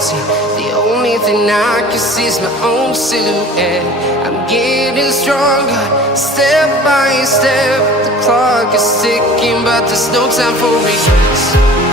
empty. The only thing I can see is my own silhouette. I'm getting stronger, step by step. The clock is ticking, but there's no time for regrets.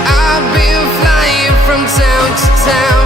I've been flying from town to town,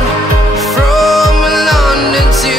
from London to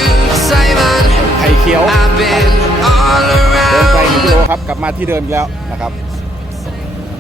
Taiwan. ไข่เขียว I've been all เดินไปหนึ่ง around กิ the โลครับ กลับมาที่เดิมอีกแล้วนะครับ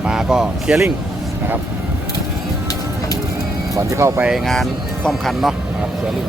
มาก็เคลียร์ลิงนะครับ ก่อนที่เข้าไปงานซ่อมคันเนาะนะครับเคลียร์ลิง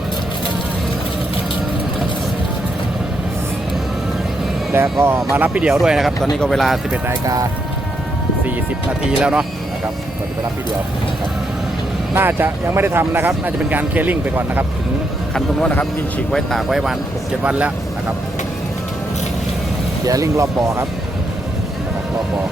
แล้วก็มารับพี่เดียวด้วยนะครับ ตอนนี้ก็เวลา 11นาฬิกา40 นาทีแล้วเนาะนะครับก่อนจะไปรับพี่เดียวนะครับน่าจะยังไม่ได้ทำนะครับ น่าจะเป็นการเคลียร์ลิงไปก่อนนะครับ ถึงคันตรงโน้นนะครับที่ฉีกไว้ตากไว้ประมาณ6-7วันแล้วนะครับเกียร์ลิงรอบบ่อครับนะครับรอบบ่อ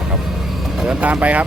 นะครับเดินตามไปครับ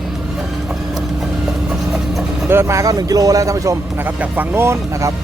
เดินมาก็ 1 กิโลแล้วท่านผู้ชมนะครับจากฝั่งโน้นนะครับ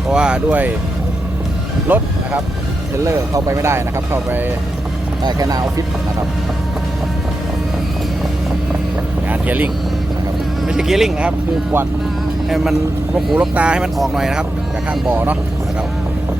เพราะว่าด้วยรถนะครับเทรลเลอร์เข้าไปไม่ได้นะครับ เข้าไปได้แค่นาออฟฟิศนะครับ งานเกียร์ลิงนะครับไม่ใช่เกียร์ลิงนะครับคือกวาดให้มันลกหูลกตาให้มันออกหน่อยนะครับจากข้างบ่อเนาะนะครับ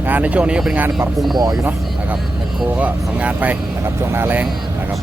งานในช่วงนี้ก็เป็นงานปรับปรุงบ่ออยู่เนาะนะครับแมคโครก็ทำงานไปนะครับช่วงนาแรงนะครับ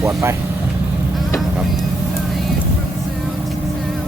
ปวดไปนะครับ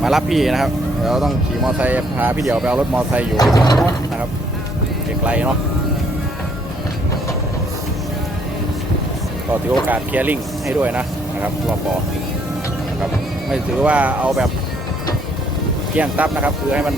มารับพี่นะครับเดี๋ยวต้องขี่มอเตอร์ไซค์พาพี่เดี่ยวไปเอารถมอเตอร์ไซค์อยู่นะครับไกลเนาะก็ถือโอกาสเคลียร์ลิงให้ด้วยนะนะครับรอบบ่อนะครับไม่ถือว่าเอาแบบเกลี้ยงตับนะครับ คือให้มัน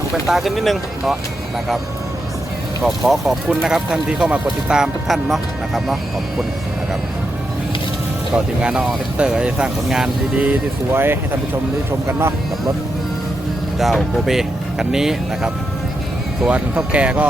ดูเป็นตาขึ้นนิดนึงเนาะนะครับก็ขอขอบคุณนะครับท่านที่เข้ามากดติดตามทุกท่านเนาะนะครับเนาะขอบคุณ ก็ทีมงานน้องเทคเตอร์ก็จะสร้างผลงานดีๆ ที่สวยให้ท่านผู้ชมได้ชมกันเนาะกับรถเจ้าโกเบคันนี้นะครับ ส่วนเท่าแก่ก็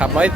ขับร้อย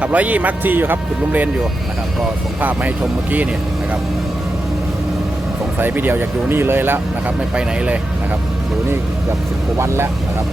ขับร้อยยี่มักทีอยู่ครับจุดลุมเลนอยู่นะครับ ก็ส่งภาพมาให้ชมเมื่อกี้เนี่ยนะครับ สงสัยพี่เดียวอยากอยู่นี่เลยแล้วนะครับ ไม่ไปไหนเลยนะครับอยู่นี่เกือบสิบกว่าวันแล้วนะครับ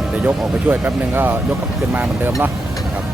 มีแต่ยกออกไปช่วยแป๊บนึงก็ยกกลับขึ้นมาเหมือนเดิมเนาะนะครับ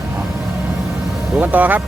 ดูกันต่อครับ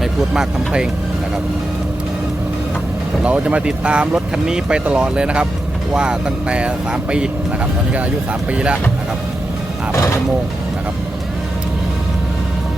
ไม่พูดมากทำเพลงนะครับ เราจะมาติดตามรถคันนี้ไปตลอดเลยนะครับ ว่าตั้งแต่ 3 ปีนะครับ ตอนนี้ก็อายุ 3 ปีแล้วนะครับอาบชั่วโมงนะครับ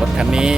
รถคันนี้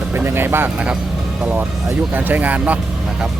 จะเป็นยังไงบ้างนะครับ ตลอดอายุการใช้งานเนาะนะครับ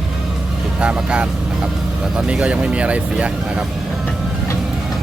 ติดตามอาการนะครับ แต่ตอนนี้ก็ยังไม่มีอะไรเสียนะครับ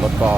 รถก็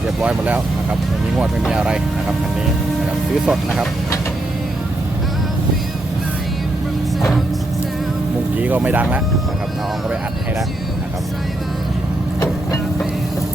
เรียบร้อยหมดแล้วนะครับไม่มีงวดไม่มีอะไรนะครับคันนี้นะครับซื้อสดนะครับี้ก็ไม่ดังแล้วนะครับน้องก็ไปอัดให้แล้วนะครับ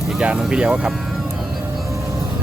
อีกอย่างหนึ่งพี่เดียวก็ขับ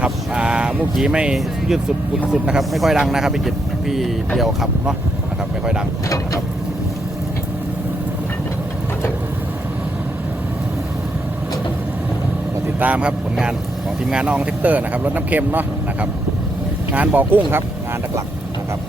ขับอ่ามุงกี้ไม่ยืดสุดสุดนะครับ ไม่ค่อยดังนะครับพี่กิตพี่เดียวขับเนาะนะครับไม่ค่อยดังนะครับติดตามครับผลงานของทีมงานน้องเทคเตอร์นะครับรถน้ำเค็มเนาะนะครับ งานบ่อกุ้งครับ งานหลักๆนะครับ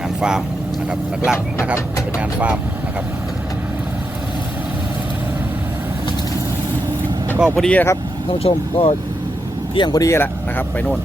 งานฟาร์ม นะครับหลักๆนะครับเป็นงานฟาร์มนะครับ ก็พอดีนะครับท่านผู้ชมก็เที่ยงพอดีแหละนะครับ ไปโน่น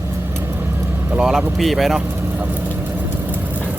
ก็รอรับลูกพี่ไปเนาะครับ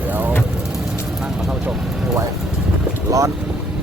เดี๋ยวนั่งมาท่านผู้ชมไม่ไหวร้อน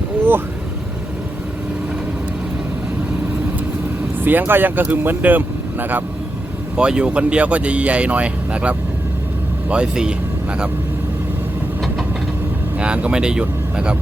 โอ้เสียงก็ยังกระหึ่มเหมือนเดิมนะครับ พออยู่คนเดียวก็จะใหญ่หน่อยนะครับร้อยสี่นะครับ งานก็ไม่ได้หยุดนะครับ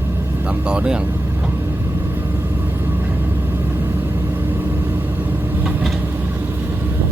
ทำต่อเนื่อง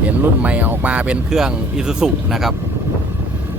เห็นรุ่นใหม่ออกมาเป็นเครื่องอิซูซุนะครับ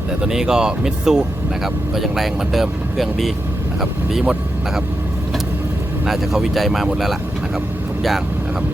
แต่ตัวนี้ก็มิตซูนะครับ ก็ยังแรงเหมือนเดิมเครื่องดีนะครับ ดีหมดนะครับ น่าจะเขาวิจัยมาหมดแล้วล่ะนะครับ ทุกอย่างนะครับ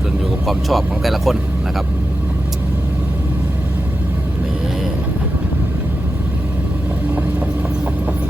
ขึ้นอยู่กับความชอบของแต่ละคนนะครับ นี่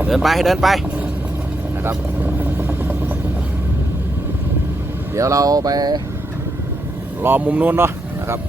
เดินไปเดินไปนะครับ เดี๋ยวเราไปรอมุมนู้นเนาะนะครับ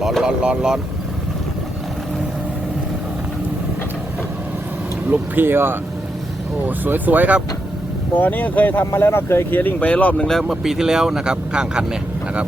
ร้อนร้อนร้อนร้อนลูกพี่ก็โอ้สวยสวยครับบ่อนี้เคยทำมาแล้วเนาะเคยเคลียร์ลิงไปรอบหนึ่งแล้วเมื่อปีที่แล้วนะครับ ข้างคันเนี่ยนะครับ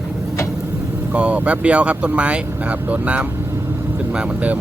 ก็แป๊บเดียวครับต้นไม้นะครับโดนน้ำขึ้นมาเหมือนเดิม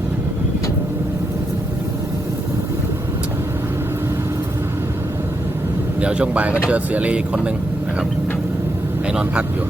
เดี๋ยวช่วงบ่ายก็เจอเสียรีอีกคนหนึ่งนะครับให้นอนพักอยู่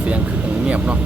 เสียงคือเงียบเนาะ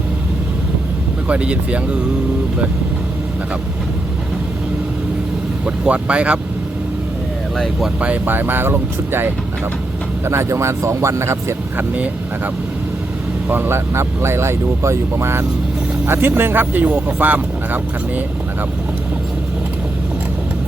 ไม่ค่ อยได้ยินเสียงอือเลยนะครับ กดกวดไปครับไล่กวดไปบ่ายมาก็ลงชุดใหญ่นะครับก็น่าจะประมาณ 2 วันนะครับ เสร็จคันนี้นะครับก่อนละนับไล่ไล่ดูก็อยู่ประมาณอาทิตย์หนึ่งครับจะอยู่กับฟาร์มนะครับคันนี้นะครับ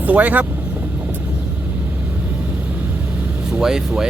สวยครับ สวยสวย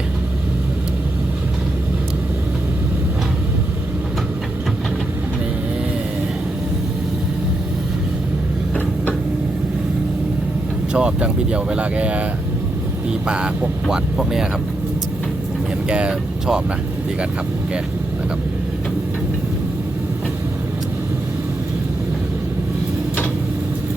นี่ ชอบจังพี่เดียวเวลาแกตีป่าพวกกวัดพวกเนี้ยครับผมเห็นแกชอบนะดีการขับแกนะครับ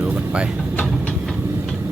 ดูกันไป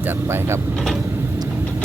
จัดไปครับ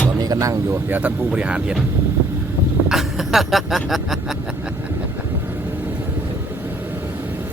ตอนนี้ก็นั่งอยู่ เดี๋ยวท่านผู้บริหารเห็น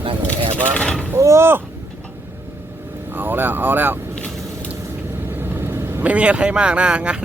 นั่ง แอบว่าโอ้ เอาแล้ว เอาแล้ว ไม่มีอะไรมากนะงาน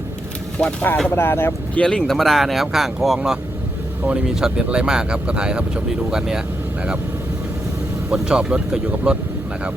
กวาดป่าธรรมดานะครับเคลียร์ลิงธรรมดานะครับ ข้างคลองเนาะก็ไม่ได้มีช็อตเด็ดอะไรมากครับ ก็ถ่ายให้ท่านผู้ชมได้ดูกันเนี่ยนะครับ คนชอบรถก็อยู่กับรถนะครับ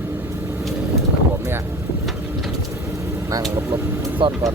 ผมเนี่ย นั่งหลบๆซ่อนก่อน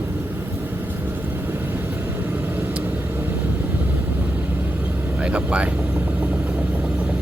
ไปครับไป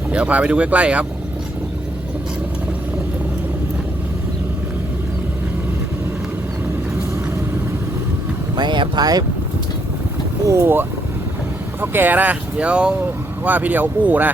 เดี๋ยวพาไปดูใกล้ๆครับ ไม่แอบถ่ายอู้เท่าแก่นะ เดี๋ยวว่าพี่เดียวอู้นะ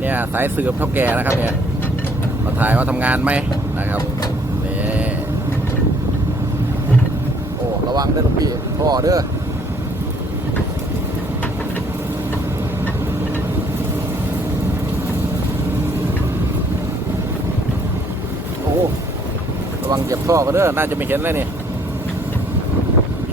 เนี่ยสายสืบเท่าแก่นะครับเนี่ยมาถ่ายว่าทำงานไหมนะครับนี่โอ้ระวังเด้อลูกพี่ท่อเด้อโอ้ระวังเหยียบท่อกันเด้อน่าจะไม่เห็นเลยนี่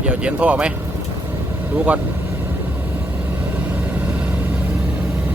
ดียวเห็นท่อไหม ดูก่อน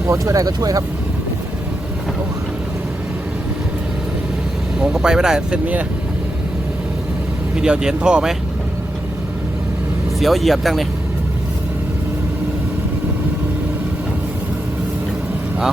โอ้ช่วยได้ก็ช่วยครับผมก็ไปไม่ได้เส้นนี้นะพี่เดียวเห็นท่อไหม เสียวเหยียบจังเนี่ยเอา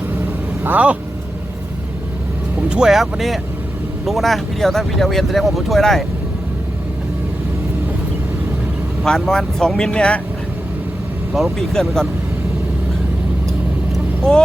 เอาผมช่วยครับวันนี้ รู้นะพี่เดียวถ้าพี่เดียวเห็นแสดงว่าผมช่วยได้ ผ่านประมาณสองมิลเนี่ยฮะรอลูกพี่เคลื่อนไปก่อน โอ้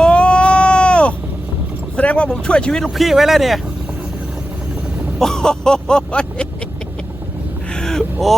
แสดงว่าผมช่วยชีวิตลูกพี่ไว้แล้วเนี่ย โอ้โอ้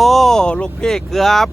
ลูกพี่เกือบ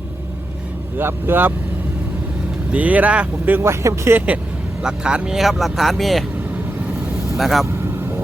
เกือบเกือบ ดีนะ ผมดึงไว้เมื่อกี้หลักฐานมีครับ หลักฐานมี นะครับ โอ้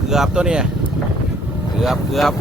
เกือบตัวนี้ เกือบเกือบ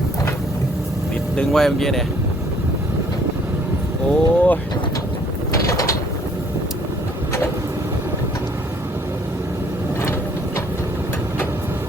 ติดดึงไว้เมื่อกี้เนี่ย โอ้ย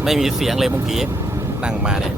ไม่มีเสียงเลยเมื่อกี้นั่งมาเนี่ย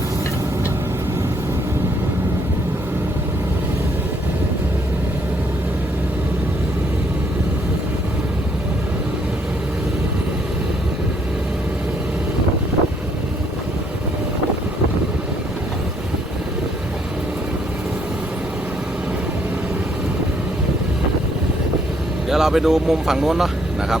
เดี๋ยวเราไปดูมุมฝั่งนู้นเนาะนะครับ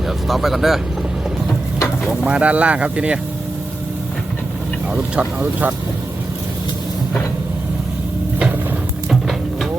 เดี๋ยวสต็อปไปก่อนเด้อลงมาด้านล่างครับทีนี้เอาลูกช็อตเอาลูกช็อตโอ้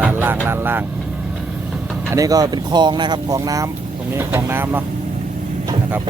ด้านล่างด้านล่าง อันนี้ก็เป็นคลองนะครับคลองน้ำตรงนี้คลองน้ำเนาะนะครับ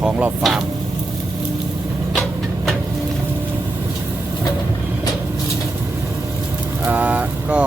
คลองรอบฟาร์มอ่า ก็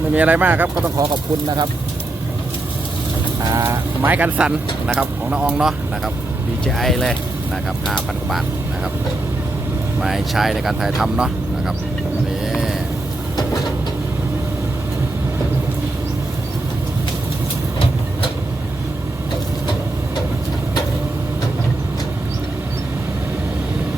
ไม่มีอะไรมากครับ ก็ต้องขอขอบคุณนะครับไม้กันสันนะครับของน้องอองเนาะนะครับ DJI เลยนะครับ5,000กว่าบาทนะครับไม้ใช้ในการถ่ายทำเนาะนะครับนี่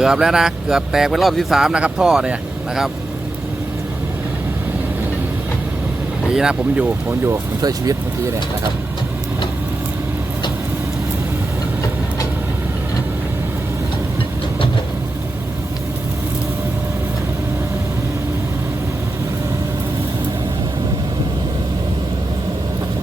กือบแล้วนะ เกือบแตกเป็นรอบที่สามนะครับ ท่อเนี่ยนะครับดีนะผมอยู่ผมอยู่ผมช่วยชีวิตเมื่อกี้เนี่ยนะครับ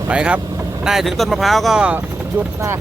ไปครับ ได้ถึงต้นมะพร้าวก็หยุดนะ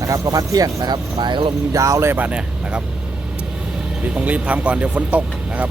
นะครับ ก็พักเที่ยงนะครับบ่ายก็ลงยาวเลยบัดเนี่ยนะครับ รีบต้องรีบทำก่อนเดี๋ยวฝนตกนะครับ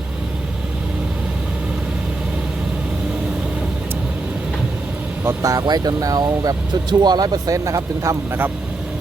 ก็ตากไว้จนเอาแบบชัวร์ร้อยเปอร์เซ็นต์นะครับ ถึงทำนะครับ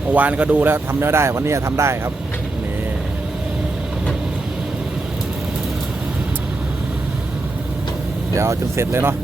เมื่อวานก็ดูแล้วทำไม่ได้ วันนี้ทำได้ครับนี่เดี๋ยวจนเสร็จเลยเนาะ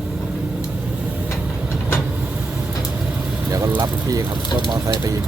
เดี๋ยวก็รับพี่ขับรถมอเตอร์ไซค์ไปอีก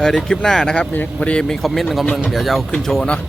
เออดี๋ยวคลิปหน้านะครับมีพอดีมีคอมเมนต์หนึ่งคอมเมนต์เดี๋ยวจะเอาขึ้นโชว์เนาะ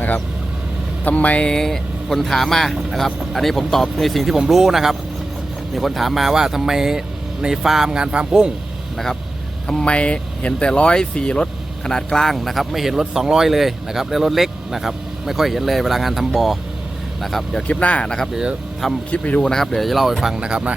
นะครับทำไมคนถามมานะครับ อันนี้ผมตอบในสิ่งที่ผมรู้นะครับ มีคนถามมาว่าทำไมในฟาร์มงานฟาร์มกุ้งนะครับทำไมเห็นแต่ร้อยสี่รถขนาดกลางนะครับ ไม่เห็นรถ 200 เลยนะครับและรถเล็กนะครับ ไม่ค่อยเห็นเลยเวลางานทำบอ่อนะครับเดี๋ยวคลิปหน้านะครับเดี๋ยวจะทำคลิปให้ดูนะครับ เดี๋ยวจะเล่าให้ฟังนะครับนะ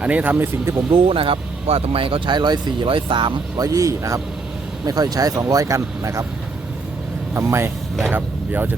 อันนี้ทำในสิ่งที่ผมรู้นะครับ ว่าทำไมเขาใช้ร้อยสี่ร้อยสามร้อยยี่นะครับ ไม่ค่อยใช้ 200 กันนะครับทำไมนะครับ เดี๋ยวจะ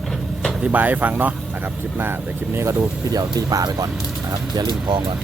อธิบายให้ฟังเนาะนะครับคลิปหน้าแต่คลิปนี้ก็ดูพี่เดียวตีป่าไปก่อนนะครับเดี๋ยวลิงคลองก่อน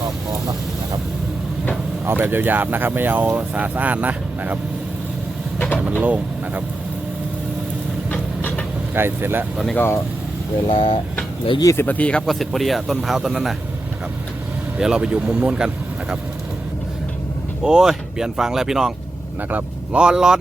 รอบคลองเนาะนะครับ เอาแบบหยาบๆนะครับ ไม่เอาสาซ่านนะนะครับให้มันโล่งนะครับใกล้เสร็จแล้ว ตอนนี้ก็เวลาเหลือ 20 นาทีครับก็เสร็จพอดีต้นพร้าวต้นนั้นนะนะครับ เดี๋ยวเราไปอยู่มุมนู้นกันนะครับ โอ้ย เปลี่ยนฟังแล้วพี่น้องนะครับ ร้อนร้อน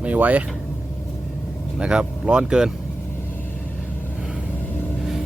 ไม่ไหวนะครับ ร้อนเกิน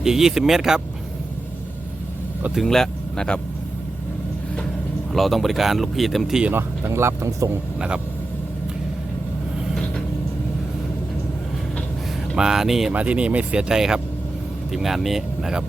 อีก 20 เมตรครับ ก็ถึงแล้วนะครับ เราต้องบริการลูกพี่เต็มที่เนาะทั้งรับทั้งส่งนะครับ มานี่มาที่นี่ไม่เสียใจครับ ทีมงานนี้นะครับ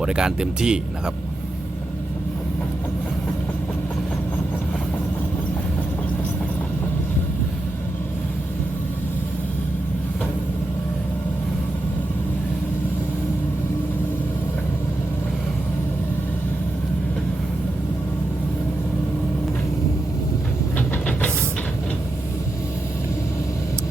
บริการเต็มที่นะครับ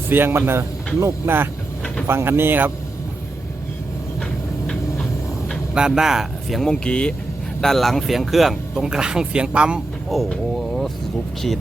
เสียงมันนะนุกนะ ฟังคันนี้ครับ ด้านหน้าเสียงมงกีด้านหลังเสียงเครื่อง ตรงกลางเสียงปั๊ม โอ้โหสูบฉีด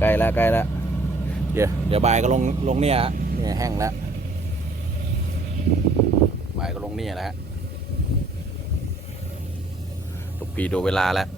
ใกล้ล้วใกล้ล้วเดี๋ยวเดี๋ยวบายก็ลงลงเนี่ยเนี่ยแห้งแล้ว งนี่แหละฮะลูกปีดูเวลาแล้ว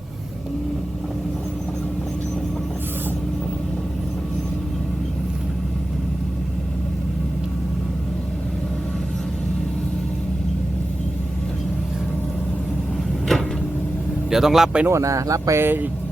เดี๋ยวต้องรับไปนู่นนะรับไป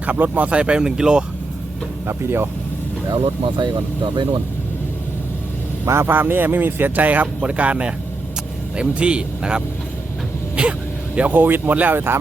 ขับรถมอไซค์ไปหนึ่งกิโลรับพี่เดียวเดี๋ยวเอารถมอไซค์ก่อนจอดไว้นู่นมาฟาร์มนี้ไม่มีเสียใจครับบริการเนี่ย เต็มที่นะครับ เดี๋ยวโควิดหมดแล้วถาม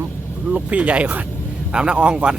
ลูกพี่ใหญ่ก่อน ถามน้าอองก่อน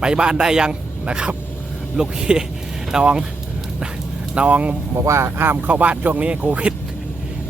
ไปบ้านได้ยังนะครับ ลูกพี่น้องน้องบอกว่าห้ามเข้าบ้านช่วงนี้โควิด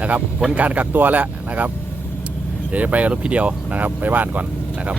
นะครับ ผลการกักตัวแล้วนะครับ เดี๋ยวจะไปกับรถพี่เดียวนะครับ ไปบ้านก่อนนะครับ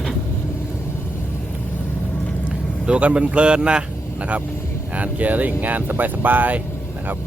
ดูกันเป็นเพลินนะนะครับ งานเกียริ่งงานสบายๆนะครับ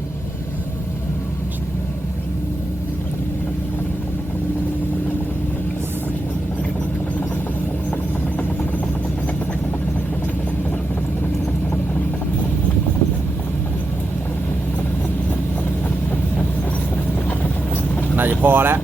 น่า จะพอแล้ว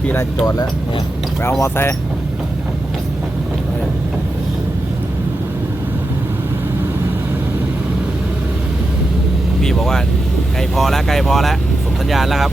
พี่น่าจะจอดแล้วเนี่ยไปเอามอเตอร์ไซค์พี่บอกว่าใกล้พอแล้วใกล้พอแล้วส่งสัญญาณแล้วครับ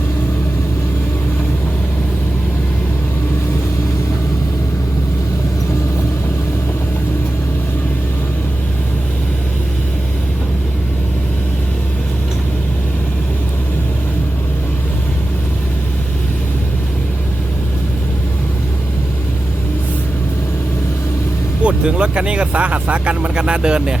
ถึงรถคันนี้ก็สาหัสสากันเหมือนกันนะเดินเนี่ย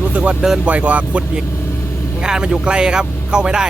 รู้สึกว่าเดินบ่อยกว่าขุดอีก งานมันอยู่ไกลครับ เข้าไม่ได้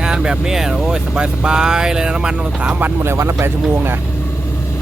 งาน แบบเนี้ยโอ้ยสบายสบายเลยน้ำมันสามวันหมดเลยวันละแปดชั่วโมงนะ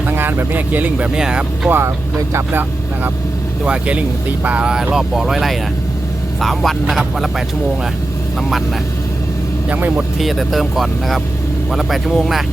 ทางงานแบบนี้เกียร์ลิงแบบนี้ครับก็เคยจับแล้วนะครับที่ว่าเกียร์ลิงตีปลารอบบ่อร้อยไร่นะสามวันนะครับวันละแปดชั่วโมงนะน้ำมันนะยังไม่หมดทีแต่เติมก่อนนะครับ วันละแปดชั่วโมงนะ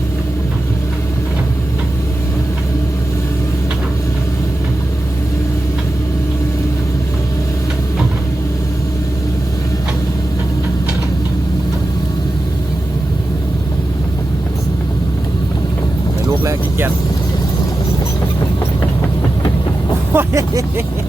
ไม่ลุ กแล้วขี้เกียจโอ้ย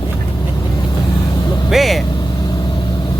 ลูกเบ้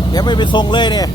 เดี๋ยวไม่ไปส่งเลยเนี่ย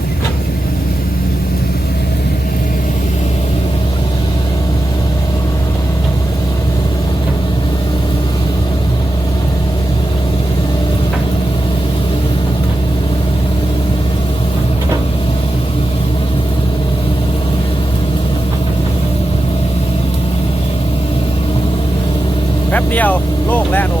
แป๊บเดียวโล่งแล้วหนู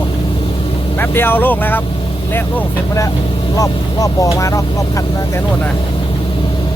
แป๊บ เดียวโล่งแล้วครับเละโล่งเสร็จมาแล้วรอบรอบบ่อมาเนาะรอบคันตั้งแต่โน่นนะ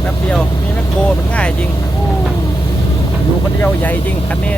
แป๊บเดียวมีแมคโครมันง่ายจริงอยู่คนเดียวใหญ่จริงคันนี้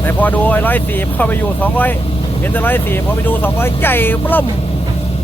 แต่พอดูร้อยสี่พอไปอยู่สองร้อยเห็นแต่ร้อยสี่พอไปดูสองร้อยใหญ่ปล้ม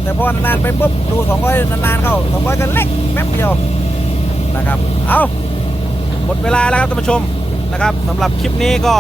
แต่พอนานๆไปปุ๊บดูสองร้อยนานๆเข้าสองร้อยก็เล็กแป๊บเดียวนะครับ เอาหมดเวลาแล้วครับท่านผู้ชมนะครับสำหรับคลิปนี้ก็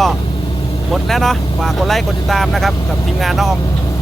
หมดแล้วเนาะฝากกดไลค์กดติดตามนะครับกับทีมงานน้อง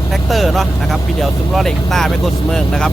แท็กเตอร์เนาะนะครับพี่เดียวซุ้มล้อเหล็กต้าไม่กดเมืองนะครับ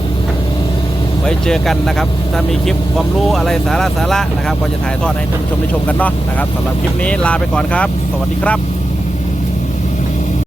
ไว้เจอกันนะครับถ้ามีคลิปความรู้อะไรสาระสาระนะครับก็จะถ่ายทอดให้ท่านผู้ชมได้ชมกันเนาะนะครับสำหรับคลิปนี้ลาไปก่อนครับ สวัสดีครับ